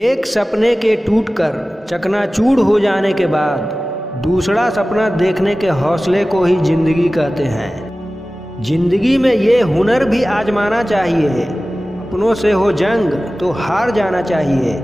एक सपने के टूटकर चकनाचूर हो जाने के बाद दूसरा सपना देखने के हौसले को ही ज़िंदगी कहते हैं। ज़िंदगी में ये हुनर भी आजमाना चाहिए। अपनों से हो जंग तो हार जाना चाहिए।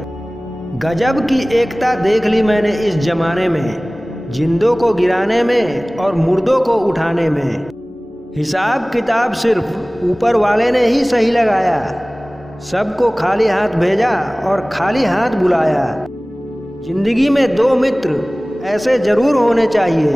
गजब की एकता देख ली मैंने इस जमाने में, जिंदों को गिराने में और मुर्दों को उठाने में। हिसाब किताब सिर्फ़ ऊपर वाले ने ही सही लगाया। सबको खाली हाथ भेजा और खाली हाथ बुलाया। ज़िंदगी में दो मित्र ऐसे ज़रूर होने चाहिए।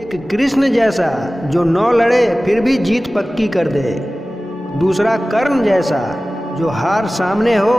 एक कृष्ण जैसा जो नौ लड़े, फिर भी जीत पक्की कर दे। दूसरा कर्ण जैसा जो हार सामने हो,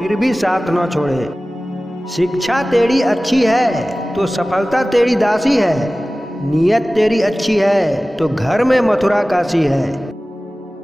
फिर भी साथ न छोड़े। शिक्षा तेरी अच्छी है तो सफलता तेरी दासी है। नीयत तेरी अच्छी है तो घर में मथुरा काशी है।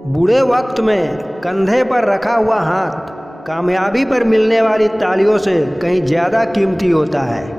बुरे वक्त में कंधे पर रखा हुआ हाथ कामयाबी पर मिलने वाली तालियों से कहीं ज़्यादा कीमती होता है।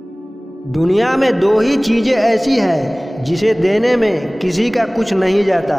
दुनिया में दो ही चीज़ें ऐसी हैं जिसे देने में किसी का कुछ नहीं जाता।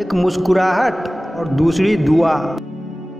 एक मुस्कुराहट और दूसरी दुआ।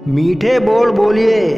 मीठे बोल बोलिए,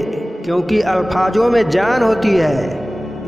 क्योंकि अल्फाजों में जान होती है।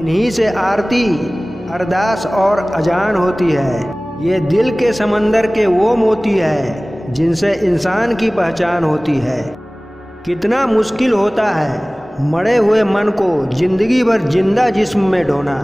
इन्हीं से आरती, अरदास और अजान होती है। ये दिल के समंदर के वो मोती है। जिनसे इंसान की पहचान होती है। कितना मुश्किल होता है मरे हुए मन को ज़िंदगी भर ज़िंदा जिस्म में ढोना।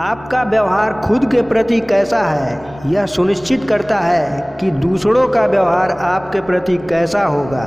आपका व्यवहार खुद के प्रति कैसा है, यह सुनिश्चित करता है कि दूसरों का व्यवहार आपके प्रति कैसा होगा।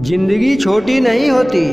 ज़िंदगी छोटी नहीं होती,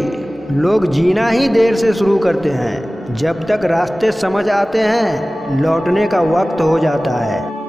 लोग जीना ही देर से शुरू करते हैं। जब तक रास्ते समझ आते हैं, लौटने का वक्त हो जाता है।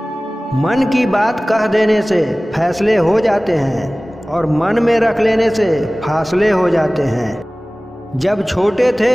मन की बात कह देने से फैसले हो जाते हैं और मन में रख लेने से फासले हो जाते हैं। जब छोटे थे,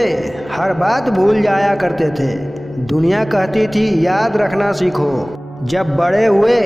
हर बात भूल जाया करते थे। दुनिया कहती थी, याद रखना सीखो। जब बड़े हुए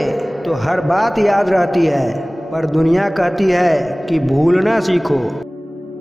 तो हर बात याद रहती है, पर दुनिया कहती है कि भूलना सीखो।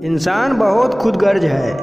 इंसान बहुत खुदगर्ज है।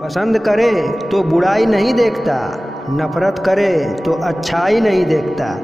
पसंद करे तो बुराई नहीं देखता। नफरत करे तो अच्छाई नहीं देखता।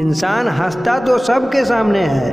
इंसान हंसता तो सबके सामने है,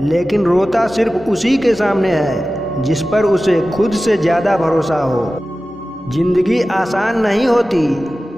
लेकिन रोता सिर्फ़ उसी के सामने है, जिस पर उसे खुद से ज़्यादा भरोसा हो। ज़िंदगी आसान नहीं होती,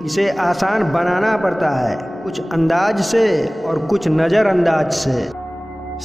इसे आसान बनाना पड़ता है, कुछ अंदाज से और कुछ नज़रअंदाज से।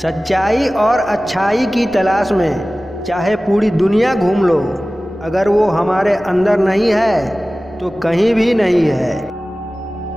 सच्चाई और अच्छाई की तलाश में, चाहे पूरी दुनिया घूम लो, अगर वो हमारे अंदर नहीं है तो कहीं भी नहीं है।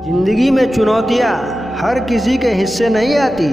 ज़िंदगी में चुनौतियाँ हर किसी के हिस्से नहीं आती,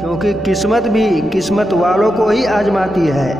क्योंकि किस्मत भी किस्मत वालों को ही आजमाती है।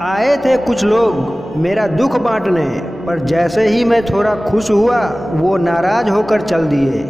आए थे कुछ लोग, मेरा दुख बांटने, पर जैसे ही मैं थोड़ा खुश हुआ, वो नाराज़ होकर चल दिए।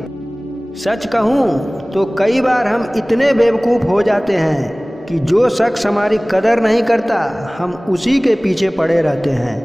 सच कहूँ तो कई बार हम इतने बेवकूफ़ हो जाते हैं, कि जो शख्स हमारी कदर नहीं करता, हम उसी के पीछे पड़े रहते हैं।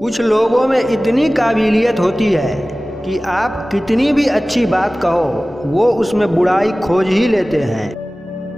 कुछ लोगों में इतनी काबिलियत होती है कि आप कितनी भी अच्छी बात कहो, वो उसमें बुराई खोज ही लेते हैं।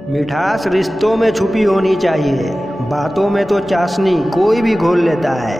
मिठास रिश्तों में छुपी होनी चाहिए, बातों में तो चाशनी कोई भी घोल लेता है।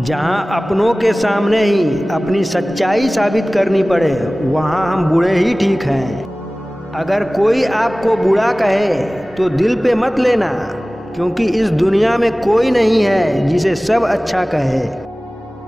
जहाँ अपनों के सामने ही अपनी सच्चाई साबित करनी पड़े, वहाँ हम बुरे ही ठीक हैं। अगर कोई आपको बुरा कहे तो दिल पे मत लेना, क्योंकि इस दुनिया में कोई नहीं है जिसे सब अच्छा कहे।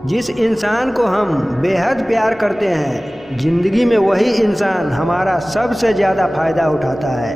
जिस इंसान को हम बेहद प्यार करते हैं, ज़िंदगी में वही इंसान हमारा सबसे ज़्यादा फ़ायदा उठाता है।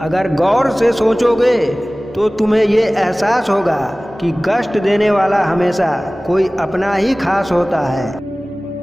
अगर गौर से सोचोगे तो तुम्हें ये एहसास होगा कि कष्ट देने वाला हमेशा कोई अपना ही खास होता है।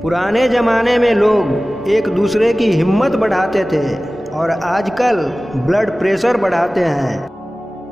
पुराने ज़माने में लोग एक दूसरे की हिम्मत बढ़ाते थे और आजकल ब्लड प्रेशर बढ़ाते हैं।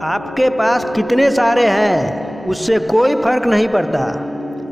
आपके पास कितने सारे हैं, उससे कोई फ़र्क नहीं पड़ता।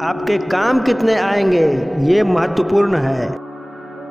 आपके काम कितने आएँगे, ये महत्वपूर्ण है।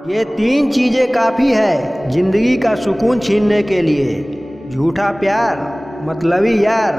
ये तीन चीज़ें काफ़ी है ज़िंदगी का सुकून छीनने के लिए। झूठा प्यार, मतलबी यार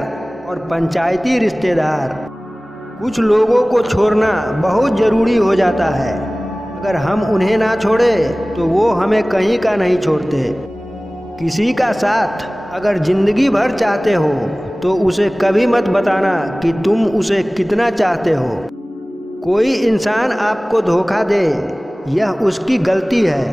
और पंचायती रिश्तेदार। कुछ लोगों को छोड़ना बहुत ज़रूरी हो जाता है। अगर हम उन्हें ना छोड़े तो वो हमें कहीं का नहीं छोड़ते। किसी का साथ अगर ज़िंदगी भर चाहते हो तो उसे कभी मत बताना कि तुम उसे कितना चाहते हो। कोई इंसान आपको धोखा दे, यह उसकी गलती है,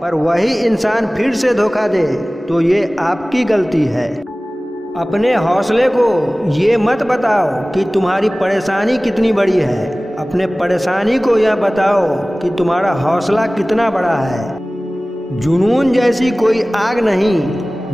पर वही इंसान फिर से धोखा दे तो ये आपकी गलती है। अपने हौसले को ये मत बताओ कि तुम्हारी परेशानी कितनी बड़ी है। अपने परेशानी को यह बताओ कि तुम्हारा हौसला कितना बड़ा है। जुनून जैसी कोई आग नहीं,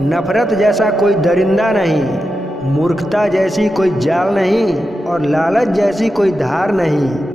नफरत जैसा कोई दरिंदा नहीं, मूर्खता जैसी कोई जाल नहीं, और लालच जैसी कोई धार नहीं।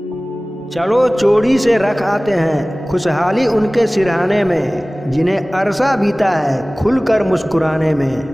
चलो चोरी से रख आते हैं। खुशहाली उनके सिरहाने में जिन्हें अरसा बीता है खुलकर मुस्कुराने में।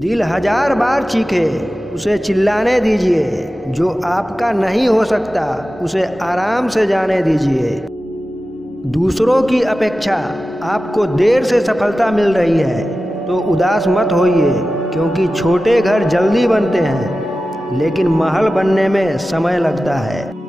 दिल हज़ार बार चीखे, उसे चिल्लाने दीजिए। जो आपका नहीं हो सकता, उसे आराम से जाने दीजिए। दूसरों की अपेक्षा आपको देर से सफलता मिल रही है तो उदास मत होइए, क्योंकि छोटे घर जल्दी बनते हैं, लेकिन महल बनने में समय लगता है।